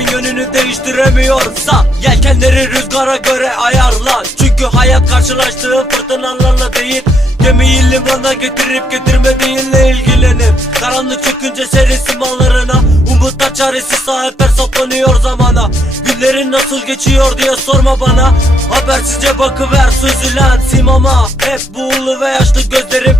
yönünü değiştiremiyorsa Yelkenleri rüzgara göre ayarla Çünkü hayat karşılaştığı fırtınalarla değil Gemiyi limana getirip getirmediğinle ilgilenir Karanlık çökünce seri simalarına Umutlar çaresiz saatler saplanıyor zamana. Günlerin nasıl geçiyor diye sorma bana. Habersizce bakıver süzülen simama. Hep buğulu ve yaşlı gözlerim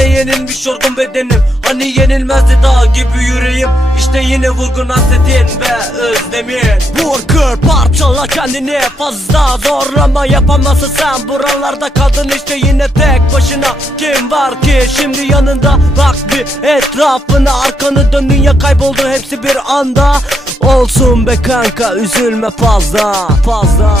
Zamana yenilmiş yorgun bedenim. Hani yenilmezdi dağ gibi yüreğim. İşte yine vurgun hasretin ve özlemin. Vur kır parçala kendini. Fazla zorlama yapamazsın sen. Buralarda kaldın işte yine tek başına. Kim var ki şimdi yanında? Bak bir etrafına. Arkanı dön dünya kayboldu hepsi bir anda. Olsun be kanka üzülme fazla Fazla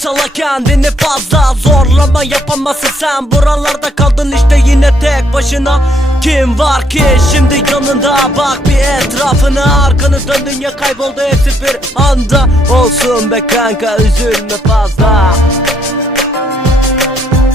parçala kendini fazla Zorlama yapamazsın sen. Buralarda kaldın işte yine tek başına. Kim var ki şimdi yanında? Bak bir etrafına. Arkanı dön dünya kayboldu hepsi bir anda. Olsun be kanka üzülme fazla.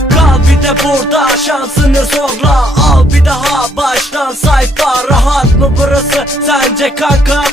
Kal bir de burada şansını zorla. Al bir daha baştan. Sayfa Rahat mı burası sence kanka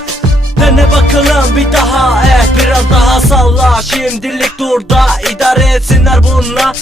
Dene bakalım bir daha eh biraz daha salla. Şimdilik dur da idare etsinler bununla.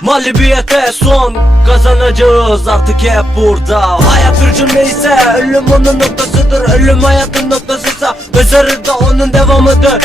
Mağlubiyete son kazanacağız artık hep burada. Hayat bir cümleyse ölüm onun noktasıdır. Ölüm hayatın noktasıysa mezarı da onun devamıdır.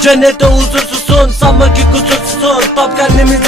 Cennette huzursuzsun sanma ki kusursuzsun. Tam kendimizi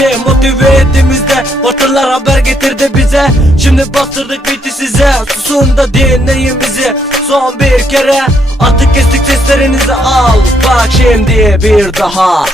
motive ettiğimizde Batırlar haber getirdi bize. Şimdi bastırdık bitti size. Susun da dinleyin bizi. Son bir kere Artık kestik seslerinizi. Al Bak şimdi bir daha